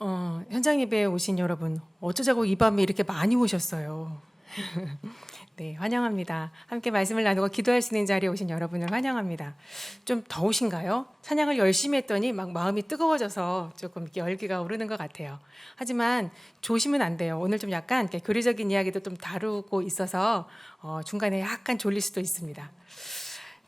어, 현장 예배에 오신 여러분, 어쩌자고 이 밤에 이렇게 많이 오셨어요. 네, 환영합니다. 함께 말씀을 나누고 기도할 수 있는 자리에 오신 여러분을 환영합니다. 좀 더우신가요? 찬양을 열심히 했더니 막 마음이 뜨거워져서 조금 이렇게 열기가 오르는 것 같아요. 하지만 조심은 안 돼요. 오늘 좀 약간 이렇게 교리적인 이야기도 좀 다루고 있어서 어, 중간에 약간 졸릴 수도 있습니다.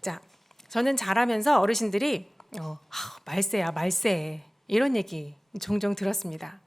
자, 저는 자라면서 어르신들이 어, 아, 말세야 말세 이런 얘기 종종 들었습니다.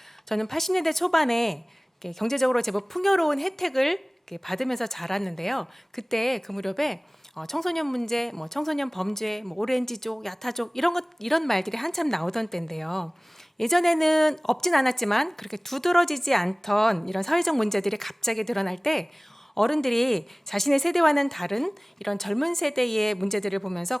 저는 80년대 초반에 경제적으로 제법 풍요로운 혜택을 받으면서 자랐는데요. 그때 그 무렵에 어, 청소년 문제, 뭐 청소년 범죄, 뭐 오렌지족, 야타족 이런 것 이런 말들이 한참 나오던 때인데요. 예전에는 없진 않았지만 그렇게 두드러지지 않던 이런 사회적 문제들이 갑자기 드러날 때 어른들이 자신의 세대와는 다른 이런 젊은 세대의 문제들을 보면서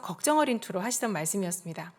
걱정 어린 투로 하시던 말씀이었습니다.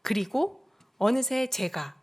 그리고 어느새 제가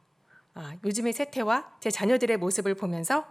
아, 요즘의 세태와 제 자녀들의 모습을 보면서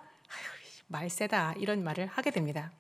말세다 이런 말을 하게 됩니다.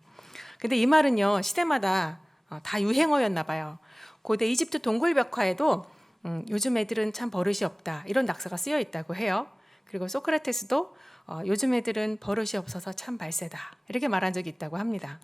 근데 이 말은요 시대마다 어, 다 유행어였나 봐요. 고대 이집트 동굴 벽화에도 음, 요즘 애들은 참 버릇이 없다 이런 낙서가 쓰여 있다고 해요. 그리고 소크라테스도 어, 요즘 애들은 버릇이 없어서 참 말세다 이렇게 말한 적이 있다고 합니다.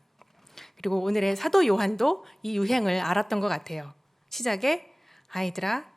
그리고 오늘의 사도 요한도 이 유행을 알았던 것 같아요. 시작에 아이들아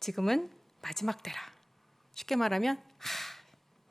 지금은 마지막 때라. 쉽게 말하면 하,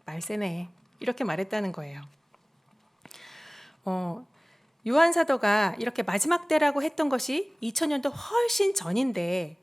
말세네 이렇게 말했다는 거예요. 어, 요한 사도가 이렇게 마지막 때라고 했던 것이 2000년도 훨씬 전인데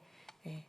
예,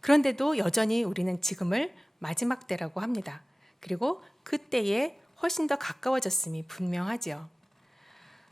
그런데도 여전히 우리는 지금을 마지막 때라고 합니다. 그리고 그때에 훨씬 더 가까워졌음이 분명하지요.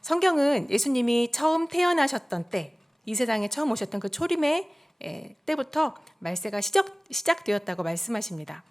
성경은 예수님이 처음 태어나셨던 때, 이 세상에 처음 오셨던 그 초림의 에, 때부터 말세가 시작, 시작되었다고 말씀하십니다.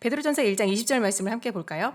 베드로전서 1장 20절 말씀을 함께 볼까요?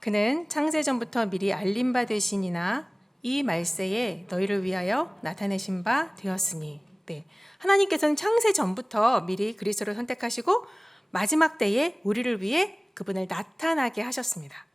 그는 창세 전부터 미리 알림 바 되시니나 이 말세에 너희를 위하여 나타내신 바 되었으니. 네. 하나님께서는 창세 전부터 미리 그리스도를 선택하시고 마지막 때에 우리를 위해 그분을 나타나게 하셨습니다.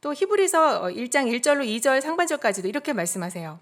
또 히브리서 1장 1절로 2절 상반절까지도 이렇게 말씀하세요.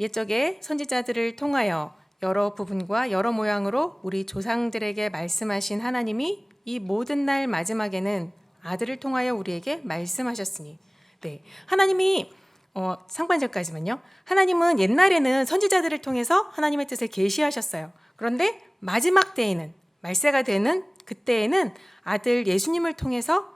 옛적에 선지자들을 통하여 여러 부분과 여러 모양으로 우리 조상들에게 말씀하신 하나님이 이 모든 날 마지막에는 아들을 통하여 우리에게 말씀하셨으니 네. 하나님이 어, 상반절까지만요. 하나님은 옛날에는 선지자들을 통해서 하나님의 뜻을 계시하셨어요. 그런데 마지막 때에는 말세가 되는 그때에는 아들 예수님을 통해서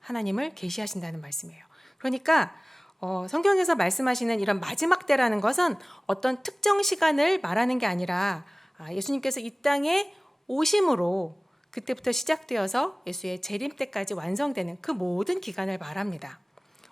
하나님을 계시하신다는 말씀이에요. 그러니까 어, 성경에서 말씀하시는 이런 마지막 때라는 것은 어떤 특정 시간을 말하는 게 아니라 아, 예수님께서 이 땅에 오심으로 그때부터 시작되어서 예수의 재림 때까지 완성되는 그 모든 기간을 말합니다.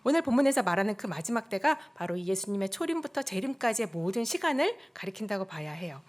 오늘 본문에서 말하는 그 마지막 때가 바로 이 예수님의 초림부터 재림까지의 모든 시간을 가리킨다고 봐야 해요.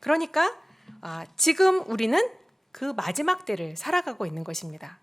그러니까 아, 지금 우리는 그 마지막 때를 살아가고 있는 것입니다.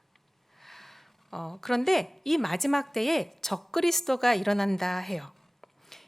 어, 그런데 이 마지막 때에 적그리스도가 일어난다 해요.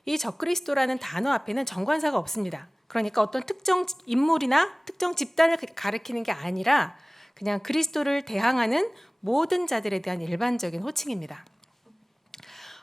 이 적그리스도라는 단어 앞에는 정관사가 없습니다. 그러니까 어떤 특정 인물이나 특정 집단을 가리키는 게 아니라 그냥 그리스도를 대항하는 모든 자들에 대한 일반적인 호칭입니다.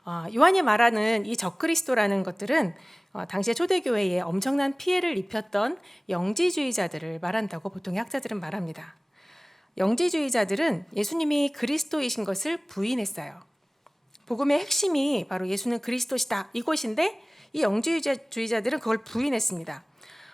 어, 요한이 말하는 이 적그리스도라는 것들은 어, 당시의 초대교회에 엄청난 피해를 입혔던 영지주의자들을 말한다고 보통 학자들은 말합니다. 영지주의자들은 예수님이 그리스도이신 것을 부인했어요. 복음의 핵심이 바로 예수는 그리스도시다 이것인데 이 영지주의자들은 그걸 부인했습니다.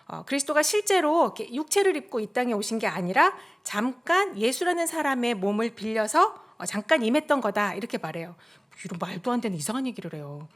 어, 그리스도가 실제로 육체를 입고 이 땅에 오신 게 아니라 잠깐 예수라는 사람의 몸을 빌려서 어, 잠깐 임했던 거다 이렇게 말해요. 이런 말도 안 되는 이상한 얘기를 해요.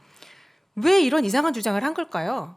왜 이런 이상한 주장을 한 걸까요?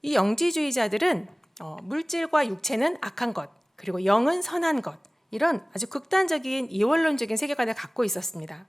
이 영지주의자들은 어, 물질과 육체는 악한 것, 그리고 영은 선한 것, 이런 아주 극단적인 이원론적인 세계관을 갖고 있었습니다.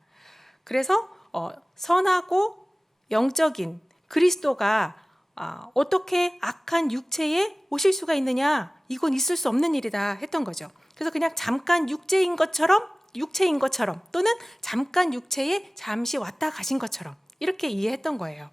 그래서 어, 선하고 영적인 그리스도가 아, 어떻게 악한 육체에 오실 수가 있느냐? 이건 있을 수 없는 일이다 했던 거죠. 그래서 그냥 잠깐 육체인 것처럼 육체인 것처럼 또는 잠깐 육체에 잠시 왔다 가신 것처럼 이렇게 이해했던 거예요.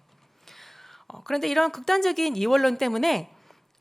어, 그런데 이런 극단적인 이원론 때문에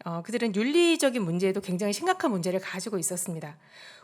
어, 그들은 윤리적인 문제에도 굉장히 심각한 문제를 가지고 있었습니다.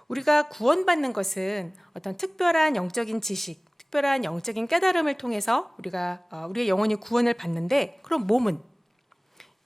우리가 구원받는 것은 어떤 특별한 영적인 지식, 특별한 영적인 깨달음을 통해서 우리가 어, 우리의 영혼이 구원을 받는데 그럼 몸은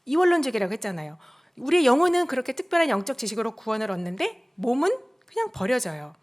이원론적이라고 했잖아요. 우리의 영혼은 그렇게 특별한 영적 지식으로 구원을 얻는데 몸은 그냥 버려져요.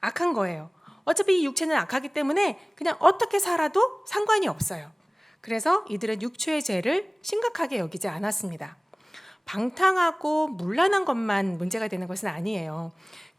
악한 거예요. 어차피 이 육체는 악하기 때문에 그냥 어떻게 살아도 상관이 없어요. 그래서 이들은 육체의 죄를 심각하게 여기지 않았습니다. 방탕하고 문란한 것만 문제가 되는 것은 아니에요.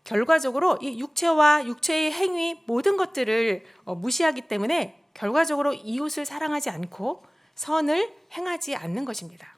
결과적으로 이 육체와 육체의 행위 모든 것들을 어, 무시하기 때문에 결과적으로 이웃을 사랑하지 않고 선을 행하지 않는 것입니다.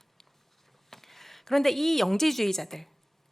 그런데 이 영지주의자들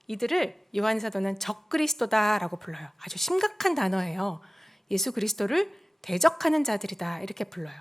이들을 요한 사도는 적그리스도다라고 불러요. 아주 심각한 단어예요. 예수 그리스도를 대적하는 자들이다 이렇게 불러요.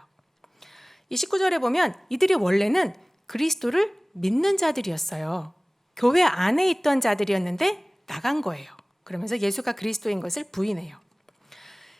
이 19절에 보면 이들이 원래는 그리스도를 믿는 자들이었어요. 교회 안에 있던 자들이었는데 나간 거예요. 그러면서 예수가 그리스도인 것을 부인해요.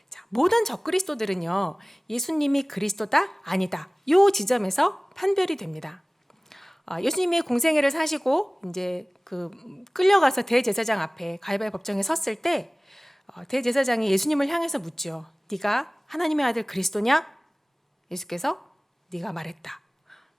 자, 모든 적그리스도들은요, 예수님이 그리스도다, 아니다. 요 지점에서 판별이 됩니다. 아, 예수님이 공생애를 사시고 이제 그 끌려가서 대제사장 앞에 가이바의 법정에 섰을 때 어, 대제사장이 예수님을 향해서 묻죠. 네가 하나님의 아들 그리스도냐? 예수께서 네가 말했다.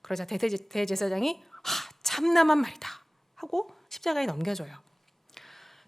그러자 대제사장이 하, 참남한 말이다 하고 십자가에 넘겨줘요.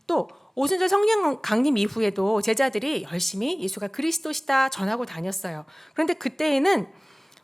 또 오순절 성령 강림 이후에도 제자들이 열심히 예수가 그리스도시다 전하고 다녔어요. 그런데 그때에는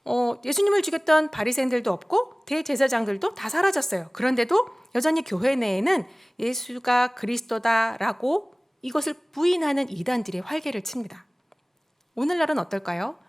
어, 예수님을 죽였던 바리새인들도 없고 대제사장들도 다 사라졌어요. 그런데도 여전히 교회 내에는 예수가 그리스도다라고 이것을 부인하는 이단들이 활개를 칩니다. 오늘날은 어떨까요?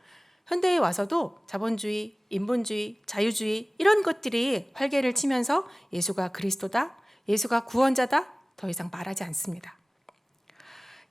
현대에 와서도 자본주의, 인본주의, 자유주의 이런 것들이 활개를 치면서 예수가 그리스도다, 예수가 구원자다 더 이상 말하지 않습니다.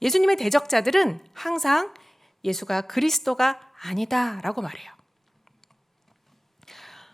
예수님의 대적자들은 항상 예수가 그리스도가 아니다라고 말해요.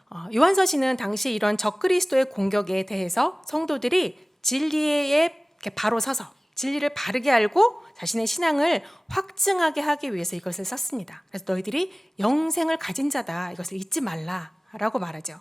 어, 요한서신은 당시 이런 적그리스도의 공격에 대해서 성도들이 진리에 바로 서서 진리를 바르게 알고 자신의 신앙을 확증하게 하기 위해서 이것을 썼습니다. 그래서 너희들이 영생을 가진 자다. 이것을 잊지 말라라고 말하죠.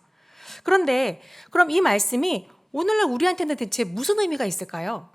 그런데 그럼 이 말씀이 오늘날 우리한테는 대체 무슨 의미가 있을까요?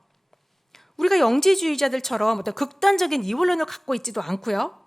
우리가 영지주의자들처럼 어떤 극단적인 이원론을 갖고 있지도 않고요.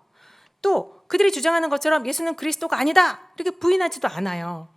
또 그들이 주장하는 것처럼 예수는 그리스도가 아니다 이렇게 부인하지도 않아요.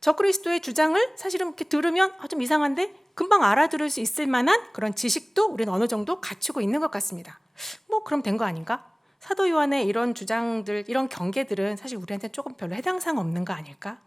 저 그리스도의 주장을 사실은 이렇게 들으면 아, 좀 이상한데 금방 알아들을 수 있을 만한 그런 지식도 우리는 어느 정도 갖추고 있는 것 같습니다. 뭐 그럼 된 거 아닌가? 사도 요한의 이런 주장들, 이런 경계들은 사실 우리한테 조금 별로 해당상 없는 거 아닐까?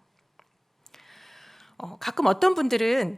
어, 가끔 어떤 분들은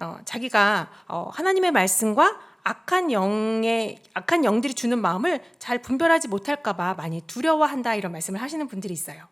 어, 자기가 어, 하나님의 말씀과 악한 영의 악한 영들이 주는 마음을 잘 분별하지 못할까봐 많이 두려워한다 이런 말씀을 하시는 분들이 있어요.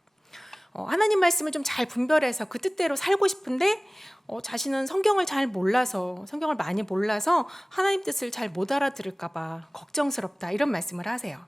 어, 하나님 말씀을 좀 잘 분별해서 그 뜻대로 살고 싶은데 어, 자신은 성경을 잘 몰라서 성경을 많이 몰라서 하나님 뜻을 잘 못 알아들을까봐 걱정스럽다 이런 말씀을 하세요.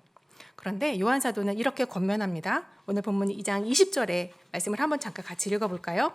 그런데 요한 사도는 이렇게 권면합니다. 오늘 본문 2장 20절에 말씀을 한번 잠깐 같이 읽어볼까요?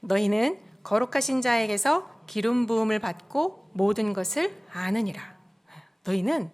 너희는 거룩하신 자에게서 기름 부음을 받고 모든 것을 아느니라. 너희는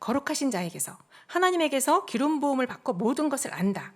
거룩하신 자에게서 하나님에게서 기름 부음을 받고 모든 것을 안다.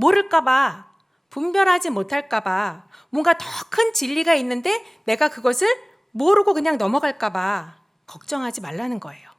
모를까봐 분별하지 못할까봐 뭔가 더 큰 진리가 있는데 내가 그것을 모르고 그냥 넘어갈까봐 걱정하지 말라는 거예요.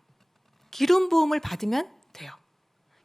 기름 부음을 받으면 돼요.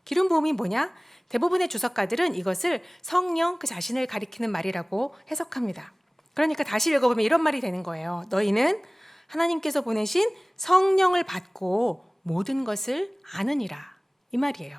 기름 부음이 뭐냐? 대부분의 주석가들은 이것을 성령 그 자신을 가리키는 말이라고 해석합니다. 그러니까 다시 읽어보면 이런 말이 되는 거예요. 너희는 하나님께서 보내신 성령을 받고 모든 것을 아느니라. 이 말이에요.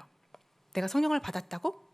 내가 성령을 받았다고?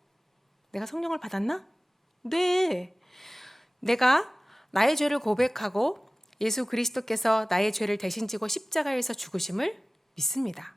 내가 성령을 받았나? 네. 내가 나의 죄를 고백하고 예수 그리스도께서 나의 죄를 대신 지고 십자가에서 죽으심을 믿습니다.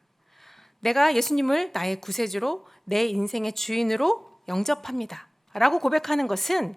내가 예수님을 나의 구세주로 내 인생의 주인으로 영접합니다. 라고 고백하는 것은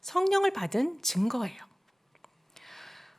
성령을 받은 증거예요.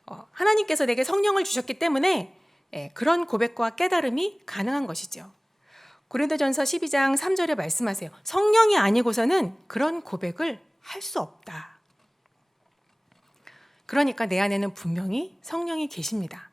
어, 하나님께서 내게 성령을 주셨기 때문에 예, 그런 고백과 깨달음이 가능한 것이죠. 고린도전서 12장 3절에 말씀하세요. 성령이 아니고서는 그런 고백을 할 수 없다. 그러니까 내 안에는 분명히 성령이 계십니다.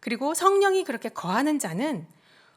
그리고 성령이 그렇게 거하는 자는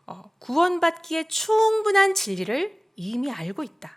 어, 구원받기에 충분한 진리를 이미 알고 있다.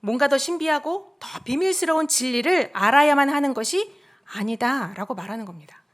뭔가 더 신비하고 더 비밀스러운 진리를 알아야만 하는 것이 아니다라고 말하는 겁니다.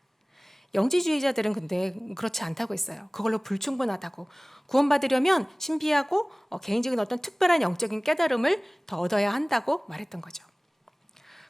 영지주의자들은 근데 그렇지 않다고 했어요. 그걸로 불충분하다고. 구원받으려면 신비하고 어, 개인적인 어떤 특별한 영적인 깨달음을 더 얻어야 한다고 말했던 거죠.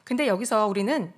근데 여기서 우리는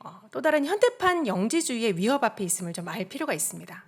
어, 또 다른 현대판 영지주의의 위협 앞에 있음을 좀 알 필요가 있습니다.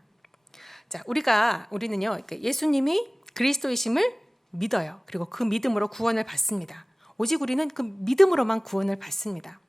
자, 우리가 우리는요, 예수님이 그리스도이심을 믿어요. 그리고 그 믿음으로 구원을 받습니다. 오직 우리는 그 믿음으로만 구원을 받습니다.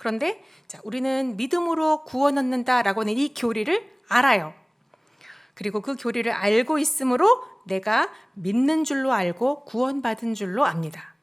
그런데 자, 우리는 믿음으로 구원 얻는다라고 하는 이 교리를 알아요. 그리고 그 교리를 알고 있으므로 내가 믿는 줄로 알고 구원받은 줄로 압니다.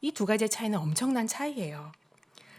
이 두 가지의 차이는 엄청난 차이예요.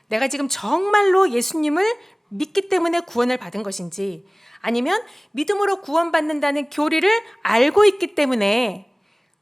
내가 지금 정말로 예수님을 믿기 때문에 구원을 받은 것인지 아니면 믿음으로 구원받는다는 교리를 알고 있기 때문에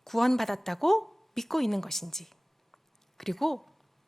구원받았다고 믿고 있는 것인지 그리고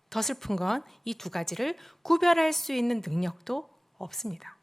더 슬픈 건 이 두 가지를 구별할 수 있는 능력도 없습니다.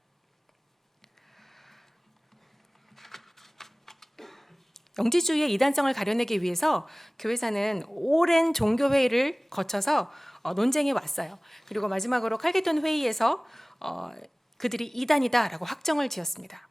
영지주의의 이단성을 가려내기 위해서 교회사는 오랜 종교회의를 거쳐서 어, 논쟁이 왔어요. 그리고 마지막으로 칼게돈 회의에서 어, 그들이 이단이다라고 확정을 지었습니다.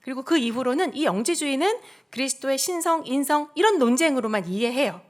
그리고 그 이후로는 이 영지주의는 그리스도의 신성, 인성 이런 논쟁으로만 이해해요.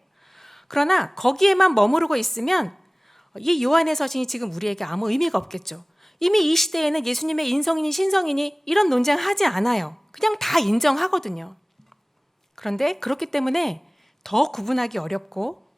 그러나 거기에만 머무르고 있으면 이 요한의 서신이 지금 우리에게 아무 의미가 없겠죠. 이미 이 시대에는 예수님의 인성이니 신성이니 이런 논쟁하지 않아요. 그냥 다 인정하거든요. 그런데 그렇기 때문에 더 구분하기 어렵고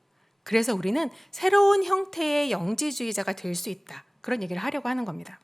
그래서 우리는 새로운 형태의 영지주의자가 될 수 있다. 그런 얘기를 하려고 하는 겁니다.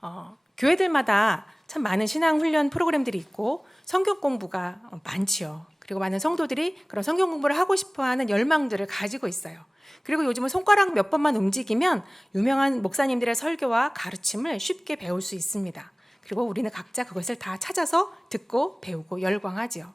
어, 교회들마다 참 많은 신앙 훈련 프로그램들이 있고 성경 공부가 많지요. 그리고 많은 성도들이 그런 성경 공부를 하고 싶어 하는 열망들을 가지고 있어요. 그리고 요즘은 손가락 몇 번만 움직이면 유명한 목사님들의 설교와 가르침을 쉽게 배울 수 있습니다. 그리고 우리는 각자 그것을 다 찾아서 듣고 배우고 열광하지요.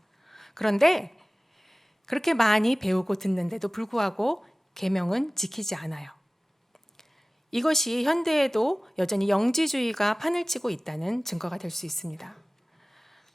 그런데 그렇게 많이 배우고 듣는데도 불구하고 계명은 지키지 않아요. 이것이 현대에도 여전히 영지주의가 판을 치고 있다는 증거가 될 수 있습니다.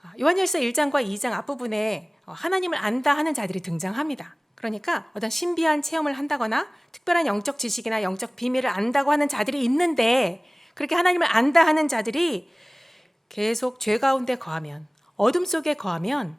아, 요한일서 1장과 2장 앞부분에 어, 하나님을 안다 하는 자들이 등장합니다. 그러니까 어떤 신비한 체험을 한다거나 특별한 영적 지식이나 영적 비밀을 안다고 하는 자들이 있는데 그렇게 하나님을 안다 하는 자들이 계속 죄 가운데 거하면 어둠 속에 거하면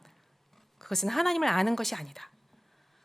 그것은 하나님을 아는 것이 아니다.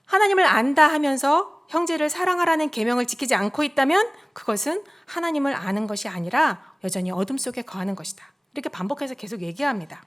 하나님을 안다 하면서 형제를 사랑하라는 계명을 지키지 않고 있다면 그것은 하나님을 아는 것이 아니라 여전히 어둠 속에 거하는 것이다. 이렇게 반복해서 계속 얘기합니다.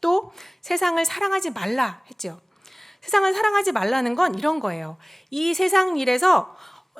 또 세상을 사랑하지 말라 했죠. 세상을 사랑하지 말라는 건 이런 거예요. 이 세상 일에서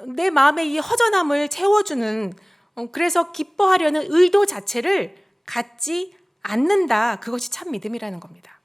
내 마음의 이 허전함을 채워주는 어, 그래서 기뻐하려는 의도 자체를 갖지 않는다. 그것이 참 믿음이라는 겁니다.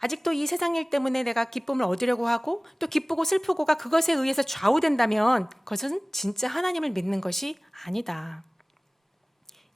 아직도 이 세상 일 때문에 내가 기쁨을 얻으려고 하고 또 기쁘고 슬프고가 그것에 의해서 좌우된다면 그것은 진짜 하나님을 믿는 것이 아니다.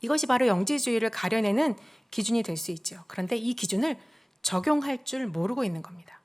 이것이 바로 영지주의를 가려내는 기준이 될 수 있죠. 그런데 이 기준을 적용할 줄 모르고 있는 겁니다.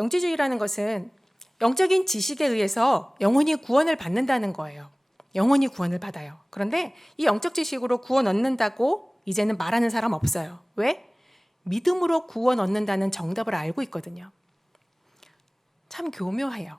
영지주의라는 것은 영적인 지식에 의해서 영혼이 구원을 받는다는 거예요. 영혼이 구원을 받아요. 그런데 이 영적 지식으로 구원 얻는다고 이제는 말하는 사람 없어요. 왜? 믿음으로 구원 얻는다는 정답을 알고 있거든요. 참 교묘해요.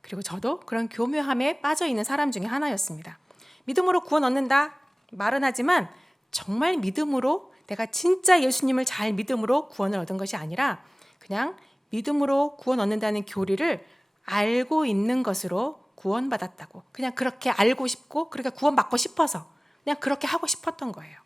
그리고 저도 그런 교묘함에 빠져 있는 사람 중에 하나였습니다. 믿음으로 구원 얻는다 말은 하지만 정말 믿음으로 내가 진짜 예수님을 잘 믿음으로 구원을 얻은 것이 아니라 그냥 믿음으로 구원 얻는다는 교리를 알고 있는 것으로 구원받았다고. 그냥 그렇게 알고 싶고 그렇게 구원받고 싶어서 그냥 그렇게 하고 싶었던 거예요.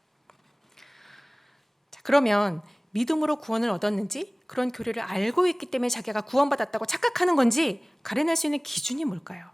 자, 그러면 믿음으로 구원을 얻었는지 그런 교리를 알고 있기 때문에 자기가 구원받았다고 착각하는 건지 가려낼 수 있는 기준이 뭘까요?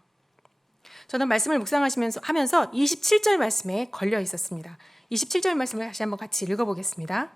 저는 말씀을 묵상하시면서 하면서 27절 말씀에 걸려 있었습니다. 27절 말씀을 다시 한번 같이 읽어보겠습니다.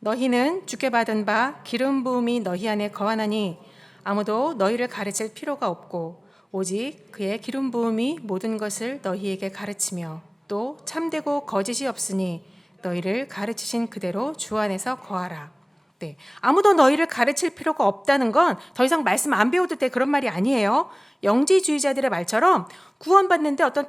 너희는 주께 받은 바 기름 부음이 너희 안에 거하나니 아무도 너희를 가르칠 필요가 없고 오직 그의 기름 부음이 모든 것을 너희에게 가르치며 또 참되고 거짓이 없으니 너희를 가르치신 그대로 주 안에서 거하라. 네. 아무도 너희를 가르칠 필요가 없다는 건 더 이상 말씀 안 배워도 돼 그런 말이 아니에요. 영지주의자들의 말처럼 구원받는데 어떤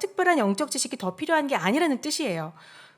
특별한 영적 지식이 더 필요한 게 아니라는 뜻이에요.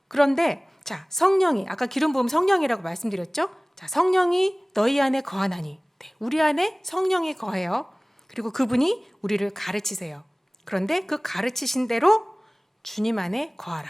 그런데 자 성령이 아까 기름 부음 성령이라고 말씀드렸죠. 자 성령이 너희 안에 거하나니 네, 우리 안에 성령이 거해요. 그리고 그분이 우리를 가르치세요. 그런데 그 가르치신 대로 주님 안에 거하라.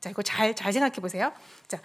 자 이거 잘 잘 생각해 보세요. 자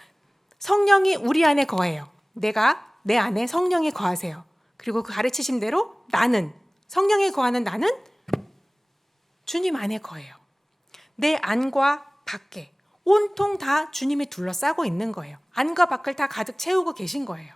성령이 우리 안에 거해요. 내가 내 안에 성령이 거하세요. 그리고 그 가르치신 대로 나는 성령이 거하는 나는 주님 안에 거해요. 내 안과 밖에 온통 다 주님이 둘러싸고 있는 거예요. 안과 밖을 다 가득 채우고 계신 거예요.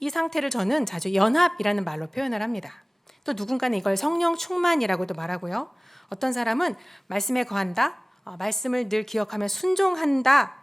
이 상태를 저는 자주 연합이라는 말로 표현을 합니다. 또 누군가는 이걸 성령 충만이라고도 말하고요. 어떤 사람은 말씀에 거한다, 어, 말씀을 늘 기억하며 순종한다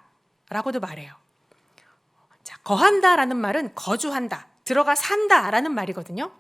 라고도 말해요. 자, 거한다 라는 말은 거주한다, 들어가 산다 라는 말이거든요.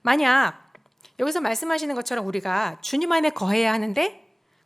만약 여기서 말씀하시는 것처럼 우리가 주님 안에 거해야 하는데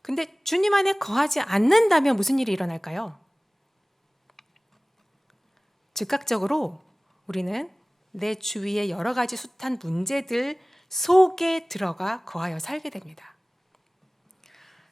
근데 주님 안에 거하지 않는다면 무슨 일이 일어날까요? 즉각적으로 우리는 내 주위의 여러 가지 숱한 문제들 속에 들어가 거하여 살게 됩니다.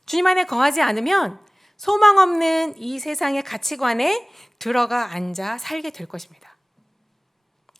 주님 안에 거하지 않으면 소망 없는 이 세상의 가치관에 들어가 앉아 살게 될 것입니다.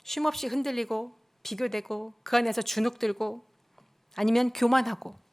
쉼없이 흔들리고 비교되고 그 안에서 주눅 들고 아니면 교만하고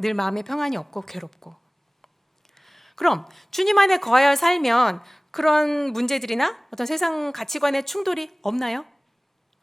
늘 마음에 평안이 없고 괴롭고 그럼 주님 안에 거하여 살면 그런 문제들이나 어떤 세상 가치관의 충돌이 없나요?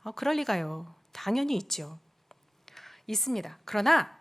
어, 그럴 리가요. 당연히 있죠. 있습니다. 그러나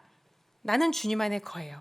나는 주님 안에 거해요.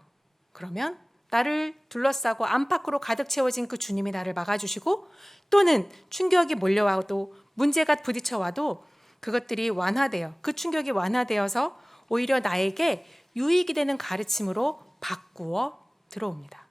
그러면 나를 둘러싸고 안팎으로 가득 채워진 그 주님이 나를 막아주시고 또는 충격이 몰려와도 문제가 부딪혀와도 그것들이 완화되어 그 충격이 완화되어서 오히려 나에게 유익이 되는 가르침으로 바꾸어 들어옵니다.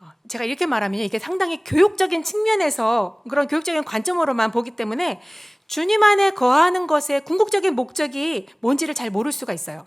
어, 제가 이렇게 말하면 이게 상당히 교육적인 측면에서 그런 교육적인 관점으로만 보기 때문에 주님 안에 거하는 것의 궁극적인 목적이 뭔지를 잘 모를 수가 있어요.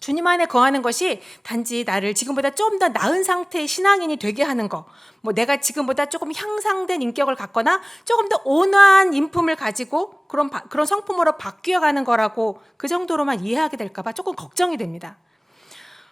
주님 안에 거하는 것이 단지 나를 지금보다 좀 더 나은 상태의 신앙인이 되게 하는 거, 뭐 내가 지금보다 조금 향상된 인격을 갖거나 조금 더 온화한 인품을 가지고 그런 바, 그런 성품으로 바뀌어가는 거라고 그 정도로만 이해하게 될까봐 조금 걱정이 됩니다.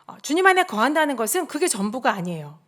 어, 주님 안에 거한다는 것은 그게 전부가 아니에요.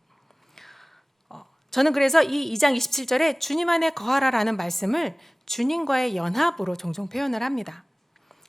어, 저는 그래서 이 2장 27절에 주님 안에 거하라라는 말씀을 주님과의 연합으로 종종 표현을 합니다.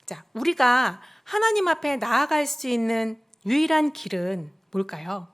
자, 우리가 하나님 앞에 나아갈 수 있는 유일한 길은 뭘까요?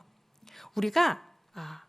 우리가 아,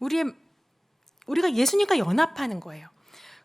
우리의 우리가 예수님과 연합하는 거예요.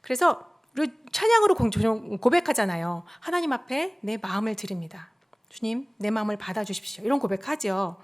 그래서 우리 찬양으로 고백하잖아요. 하나님 앞에 내 마음을 드립니다. 주님, 내 마음을 받아 주십시오. 이런 고백하죠.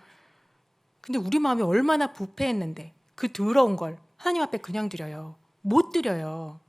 근데 우리 마음이 얼마나 부패했는데 그 더러운 걸 하나님 앞에 그냥 드려요. 못 드려요.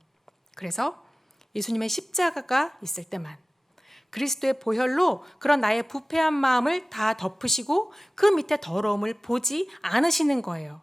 그래서 예수님의 십자가가 있을 때만 그리스도의 보혈로 그런 나의 부패한 마음을 다 덮으시고 그 밑에 더러움을 보지 않으시는 거예요.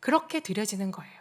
그렇게 드려지는 거예요.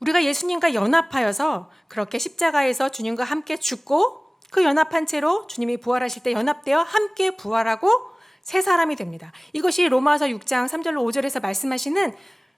우리가 예수님과 연합하여서 그렇게 십자가에서 주님과 함께 죽고 그 연합한 채로 주님이 부활하실 때 연합되어 함께 부활하고 새 사람이 됩니다. 이것이 로마서 6장 3절로 5절에서 말씀하시는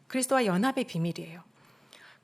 그리스도와 연합의 비밀이에요.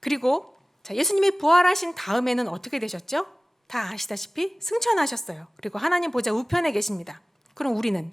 그리고 자, 예수님이 부활하신 다음에는 어떻게 되셨죠? 다 아시다시피 승천하셨어요. 그리고 하나님 보좌 우편에 계십니다. 그럼 우리는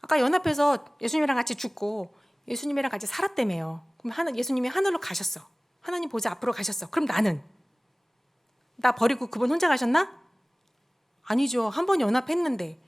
아까 연합해서 예수님이랑 같이 죽고 예수님이랑 같이 살았다며요. 그럼 하늘 예수님이 하늘로 가셨어. 하나님 보좌 앞으로 가셨어. 그럼 나는 나 버리고 그분 혼자 가셨나? 아니죠. 한 번 연합했는데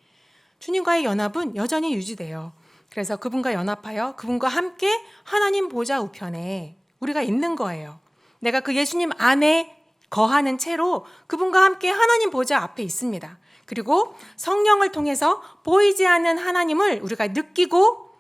주님과의 연합은 여전히 유지돼요. 그래서 그분과 연합하여 그분과 함께 하나님 보좌 우편에 우리가 있는 거예요. 내가 그 예수님 안에 거하는 채로 그분과 함께 하나님 보좌 앞에 있습니다. 그리고 성령을 통해서 보이지 않는 하나님을 우리가 느끼고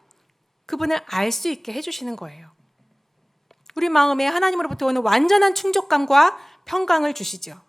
그분을 알 수 있게 해주시는 거예요. 우리 마음에 하나님으로부터 오는 완전한 충족감과 평강을 주시죠.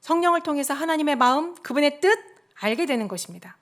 성령을 통해서 하나님의 마음, 그분의 뜻 알게 되는 것입니다.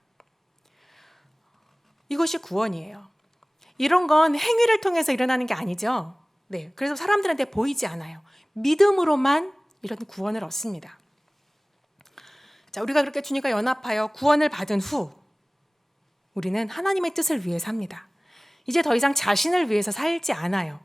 이것이 구원이에요. 이런 건 행위를 통해서 일어나는 게 아니죠. 네. 그래서 사람들한테 보이지 않아요. 믿음으로만 이런 구원을 얻습니다. 자, 우리가 그렇게 주님과 연합하여 구원을 받은 후 우리는 하나님의 뜻을 위해 삽니다. 이제 더 이상 자신을 위해서 살지 않아요.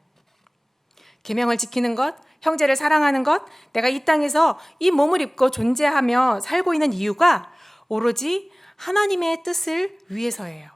계명을 지키는 것, 형제를 사랑하는 것, 내가 이 땅에서 이 몸을 입고 존재하며 살고 있는 이유가 오로지 하나님의 뜻을 위해서예요.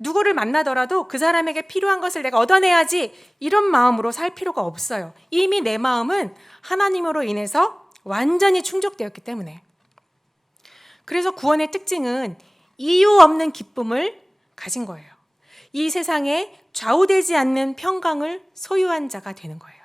누구를 만나더라도 그 사람에게 필요한 것을 내가 얻어내야지 이런 마음으로 살 필요가 없어요. 이미 내 마음은 하나님으로 인해서 완전히 충족되었기 때문에. 그래서 구원의 특징은 이유 없는 기쁨을 가진 거예요. 이 세상에 좌우되지 않는 평강을 소유한 자가 되는 거예요.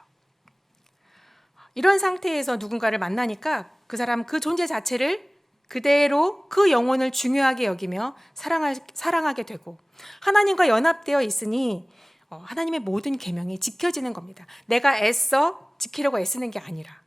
이런 상태에서 누군가를 만나니까 그 사람 그 존재 자체를 그대로 그 영혼을 중요하게 여기며 사랑하, 사랑하게 되고 하나님과 연합되어 있으니 어, 하나님의 모든 계명이 지켜지는 겁니다. 내가 애써 지키려고 애쓰는 게 아니라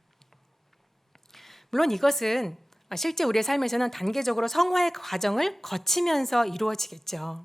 물론 이것은 실제 우리의 삶에서는 단계적으로 성화의 과정을 거치면서 이루어지겠죠.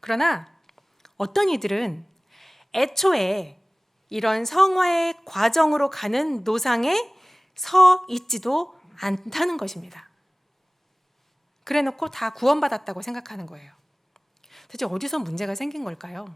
그러나 어떤 이들은 애초에 이런 성화의 과정으로 가는 노상에 서 있지도 않다는 것입니다. 그래 놓고 다 구원받았다고 생각하는 거예요. 대체 어디서 문제가 생긴 걸까요?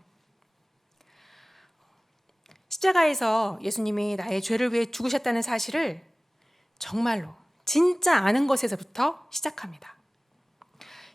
십자가에서 예수님이 나의 죄를 위해 죽으셨다는 사실을 정말로 진짜 아는 것에서부터 시작합니다.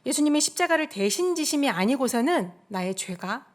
예수님이 십자가를 대신 지심이 아니고서는 나의 죄가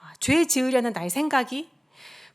아, 죄 지으려는 나의 생각이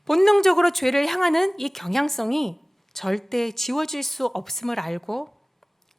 본능적으로 죄를 향하는 이 경향성이 절대 지워질 수 없음을 알고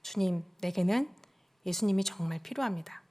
주님 내게는 예수님이 정말 필요합니다.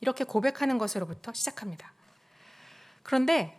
이렇게 고백하는 것으로부터 시작합니다. 그런데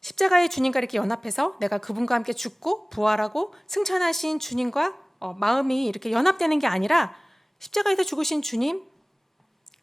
십자가의 주님과 이렇게 연합해서 내가 그분과 함께 죽고 부활하고 승천하신 주님과 어, 마음이 이렇게 연합되는 게 아니라 십자가에서 죽으신 주님,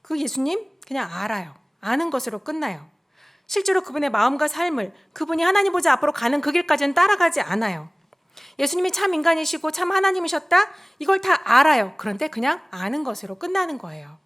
그 예수님 그냥 알아요. 아는 것으로 끝나요. 실제로 그분의 마음과 삶을 그분이 하나님 보좌 앞으로 가는 그 길까지는 따라가지 않아요. 예수님이 참 인간이시고 참 하나님이셨다? 이걸 다 알아요. 그런데 그냥 아는 것으로 끝나는 거예요.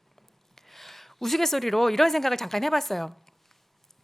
우스갯소리로 이런 생각을 잠깐 해봤어요.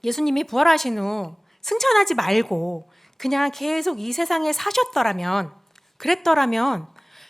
예수님이 부활하신 후 승천하지 말고 그냥 계속 이 세상에 사셨더라면, 그랬더라면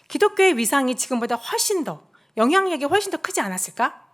기독교의 위상이 지금보다 훨씬 더, 영향력이 훨씬 더 크지 않았을까?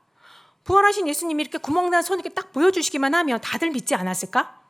부활하신 예수님이 이렇게 구멍난 손 이렇게 딱 보여주시기만 하면 다들 믿지 않았을까?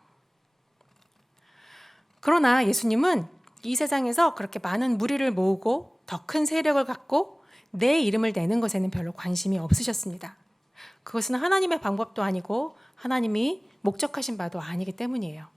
그러나 예수님은 이 세상에서 그렇게 많은 무리를 모으고 더 큰 세력을 갖고 내 이름을 내는 것에는 별로 관심이 없으셨습니다. 그것은 하나님의 방법도 아니고 하나님이 목적하신 바도 아니기 때문이에요.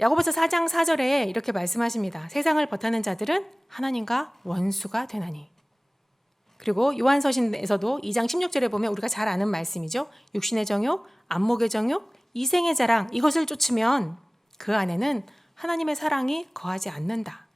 야고보서 4장 4절에 이렇게 말씀하십니다. 세상을 버타는 자들은 하나님과 원수가 되나니. 그리고 요한서신에서도 2장 16절에 보면 우리가 잘 아는 말씀이죠. 육신의 정욕, 안목의 정욕, 이생의 자랑 이것을 쫓으면 그 안에는 하나님의 사랑이 거하지 않는다.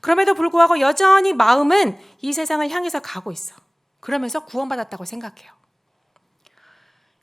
그럼에도 불구하고 여전히 마음은 이 세상을 향해서 가고 있어. 그러면서 구원받았다고 생각해요.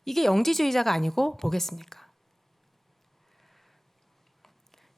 이게 영지주의자가 아니고 뭐겠습니까?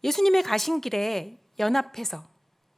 예수님의 가신 길에 연합해서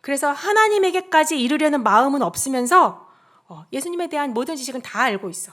그래서 하나님에게까지 이르려는 마음은 없으면서 어, 예수님에 대한 모든 지식은 다 알고 있어.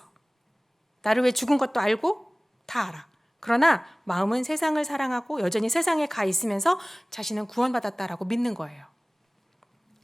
나를 왜 죽은 것도 알고 다 알아. 그러나 마음은 세상을 사랑하고 여전히 세상에 가 있으면서 자신은 구원받았다라고 믿는 거예요.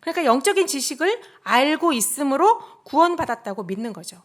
그러니까 영적인 지식을 알고 있으므로 구원받았다고 믿는 거죠.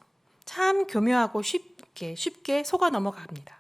참 교묘하고 쉽게 쉽게 속아 넘어갑니다.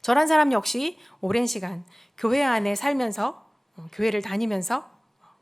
저란 사람 역시 오랜 시간 교회 안에 살면서 어, 교회를 다니면서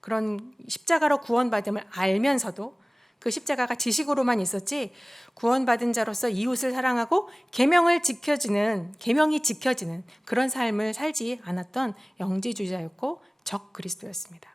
그런 십자가로 구원받음을 알면서도 그 십자가가 지식으로만 있었지 구원받은 자로서 이웃을 사랑하고 계명을 지켜지는 계명이 지켜지는 그런 삶을 살지 않았던 영지주의자였고 적 그리스도였습니다.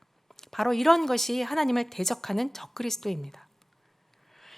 바로 이런 것이 하나님을 대적하는 적 그리스도입니다.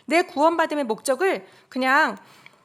내 구원받음의 목적을 그냥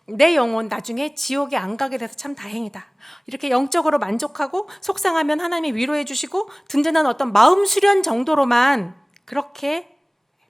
내 영혼 나중에 지옥에 안 가게 돼서 참 다행이다. 이렇게 영적으로 만족하고 속상하면 하나님이 위로해 주시고 든든한 어떤 마음 수련 정도로만 그렇게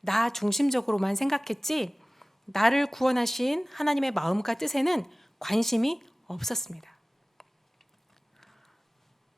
나 중심적으로만 생각했지 나를 구원하신 하나님의 마음과 뜻에는 관심이 없었습니다.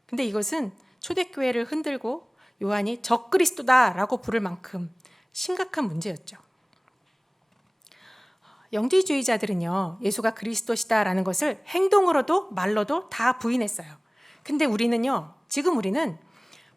근데 이것은 초대교회를 흔들고 요한이 적그리스도다라고 부를 만큼 심각한 문제였죠. 영지주의자들은요, 예수가 그리스도시다라는 것을 행동으로도 말로도 다 부인했어요. 근데 우리는요, 지금 우리는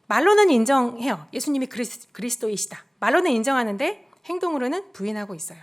말로는 인정해요. 예수님이 그리스, 도이시다 말로는 인정하는데 행동으로는 부인하고 있어요.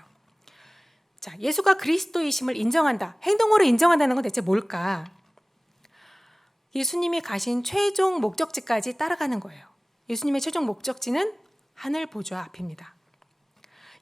자, 예수가 그리스도이심을 인정한다. 행동으로 인정한다는 건 대체 뭘까? 예수님이 가신 최종 목적지까지 따라가는 거예요. 예수님의 최종 목적지는 하늘 보좌 앞입니다.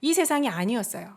이 세상이 아니었어요.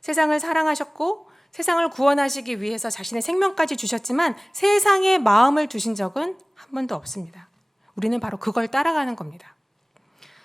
세상을 사랑하셨고 세상을 구원하시기 위해서 자신의 생명까지 주셨지만 세상에 마음을 두신 적은 한 번도 없습니다. 우리는 바로 그걸 따라가는 겁니다.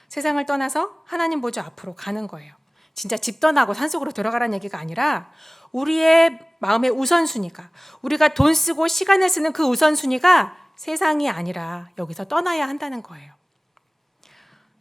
세상을 떠나서 하나님 보좌 앞으로 가는 거예요. 진짜 집 떠나고 산속으로 들어가라는 얘기가 아니라 우리의 마음의 우선순위가 우리가 돈 쓰고 시간을 쓰는 그 우선순위가 세상이 아니라 여기서 떠나야 한다는 거예요.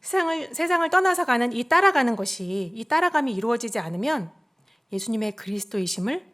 세상을, 세상을 떠나서 가는 이 따라가는 것이 이 따라감이 이루어지지 않으면 예수님의 그리스도이심을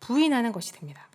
부인하는 것이 됩니다.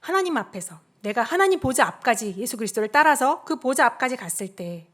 하나님 앞에서 내가 하나님 보좌 앞까지 예수 그리스도를 따라서 그 보좌 앞까지 갔을 때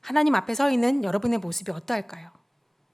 하나님 앞에 서 있는 여러분의 모습이 어떠할까요?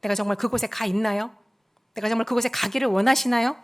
내가 정말 그곳에 가 있나요? 내가 정말 그곳에 가기를 원하시나요?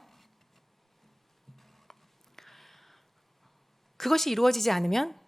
그것이 이루어지지 않으면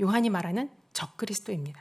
요한이 말하는 적그리스도입니다.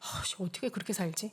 아, 씨, 어떻게 그렇게 살지?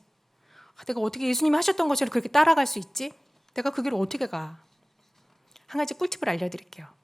아, 내가 어떻게 예수님이 하셨던 것처럼 그렇게 따라갈 수 있지? 내가 그 길을 어떻게 가? 한 가지 꿀팁을 알려드릴게요.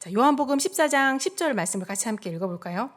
자, 요한복음 14장 10절 말씀을 같이 함께 읽어볼까요?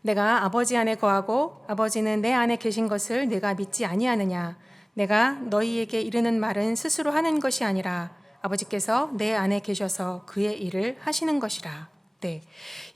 내가 아버지 안에 거하고 아버지는 내 안에 계신 것을 내가 믿지 아니하느냐? 내가 너희에게 이르는 말은 스스로 하는 것이 아니라 아버지께서 내 안에 계셔서 그의 일을 하시는 것이라. 네.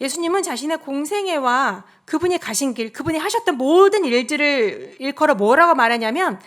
예수님은 자신의 공생애와 그분이 가신 길, 그분이 하셨던 모든 일들을 일컬어 뭐라고 말하냐면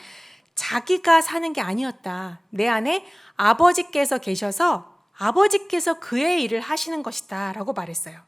자기가 사는 게 아니었다. 내 안에 아버지께서 계셔서 아버지께서 그의 일을 하시는 것이다. 라고 말했어요.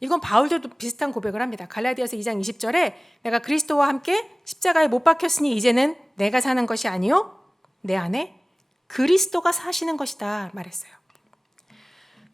이건 바울도 비슷한 고백을 합니다. 갈라디아서 2장 20절에 내가 그리스도와 함께 십자가에 못 박혔으니 이제는 내가 사는 것이 아니요 내 안에 그리스도가 사시는 것이다 말했어요.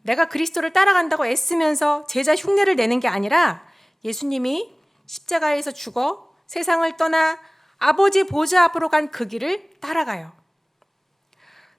내가 그리스도를 따라간다고 애쓰면서 제자 흉내를 내는 게 아니라 예수님이 십자가에서 죽어 세상을 떠나 아버지 보좌 앞으로 간 그 길을 따라가요.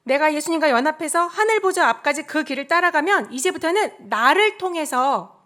내가 예수님과 연합해서 하늘 보좌 앞까지 그 길을 따라가면 이제부터는 나를 통해서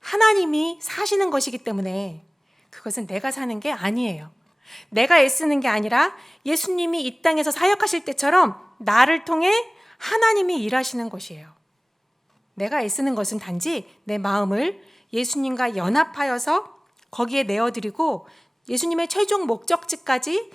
하나님이 사시는 것이기 때문에 그것은 내가 사는 게 아니에요. 내가 애쓰는 게 아니라 예수님이 이 땅에서 사역하실 때처럼 나를 통해 하나님이 일하시는 것이에요. 내가 애쓰는 것은 단지 내 마음을 예수님과 연합하여서 거기에 내어드리고 예수님의 최종 목적지까지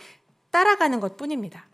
따라가는 것 뿐입니다.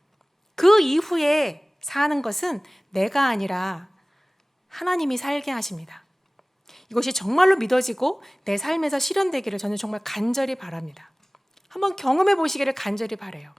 그 이후에 사는 것은 내가 아니라 하나님이 살게 하십니다. 이것이 정말로 믿어지고 내 삶에서 실현되기를 저는 정말 간절히 바랍니다. 한번 경험해 보시기를 간절히 바래요.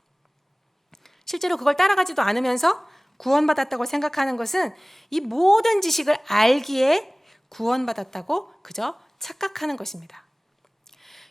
실제로 그걸 따라가지도 않으면서 구원받았다고 생각하는 것은 이 모든 지식을 알기에 구원받았다고 그저 착각하는 것입니다.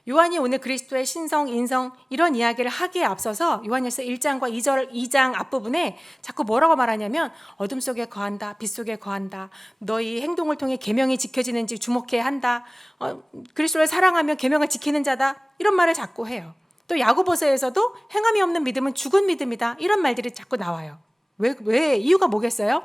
요한이 오늘 그리스도의 신성, 인성 이런 이야기를 하기에 앞서서 요한일서 1장과 2절 2장 앞부분에 자꾸 뭐라고 말하냐면 어둠 속에 거한다, 빛 속에 거한다. 너희 행동을 통해 계명이 지켜지는지 주목해야 한다. 어, 그리스도를 사랑하며 계명을 지키는 자다. 이런 말을 자꾸 해요. 또 야고보서에서도 행함이 없는 믿음은 죽은 믿음이다. 이런 말들이 자꾸 나와요. 왜, 왜 이유가 뭐겠어요?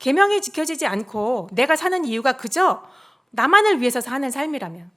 계명이 지켜지지 않고 내가 사는 이유가 그저 나만을 위해서 사는 삶이라면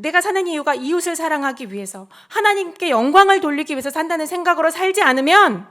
내가 사는 이유가 이웃을 사랑하기 위해서 하나님께 영광을 돌리기 위해서 산다는 생각으로 살지 않으면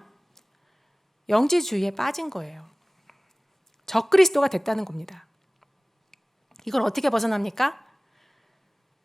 영지주의에 빠진 거예요. 적그리스도가 됐다는 겁니다. 이걸 어떻게 벗어납니까?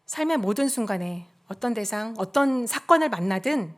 삶의 모든 순간에 어떤 대상, 어떤 사건을 만나든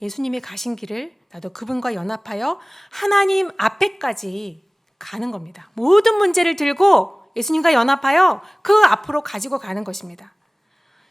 예수님이 가신 길을 나도 그분과 연합하여 하나님 앞에까지 가는 겁니다. 모든 문제를 들고 예수님과 연합하여 그 앞으로 가지고 가는 것입니다.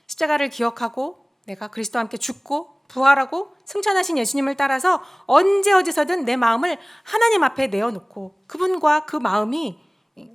십자가를 기억하고 내가 그리스도와 함께 죽고 부활하고 승천하신 예수님을 따라서 언제 어디서든 내 마음을 하나님 앞에 내어놓고 그분과 그 마음이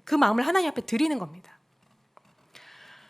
그 마음을 하나님 앞에 드리는 겁니다.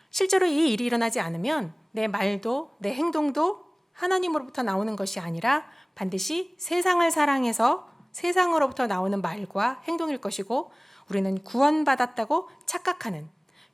실제로 이 일이 일어나지 않으면 내 말도 내 행동도 하나님으로부터 나오는 것이 아니라 반드시 세상을 사랑해서 세상으로부터 나오는 말과 행동일 것이고 우리는 구원받았다고 착각하는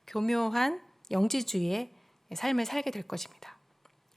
교묘한 영지주의의 삶을 살게 될 것입니다.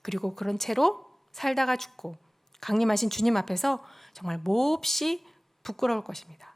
그리고 그런 채로 살다가 죽고 강림하신 주님 앞에서 정말 몹시 부끄러울 것입니다.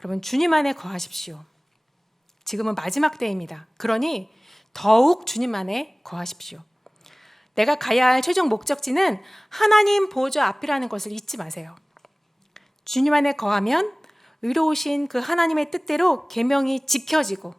여러분 주님 안에 거하십시오. 지금은 마지막 때입니다. 그러니 더욱 주님 안에 거하십시오. 내가 가야 할 최종 목적지는 하나님 보좌 앞이라는 것을 잊지 마세요. 주님 안에 거하면 의로우신 그 하나님의 뜻대로 계명이 지켜지고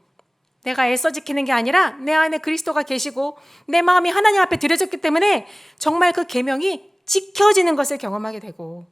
내가 애써 지키는 게 아니라 내 안에 그리스도가 계시고 내 마음이 하나님 앞에 들여졌기 때문에 정말 그 계명이 지켜지는 것을 경험하게 되고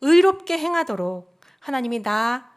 의롭게 행하도록 하나님이 나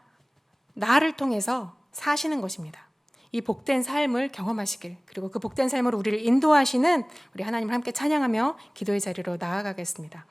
나를 통해서 사시는 것입니다. 이 복된 삶을 경험하시길 그리고 그 복된 삶으로 우리를 인도하시는 우리 하나님을 함께 찬양하며 기도의 자리로 나아가겠습니다.